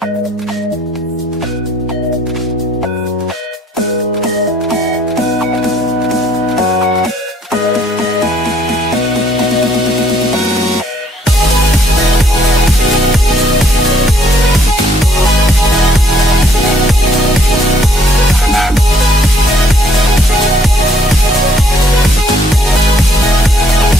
Thank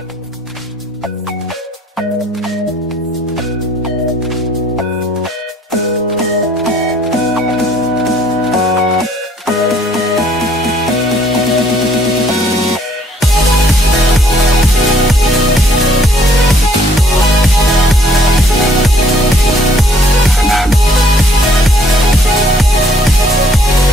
you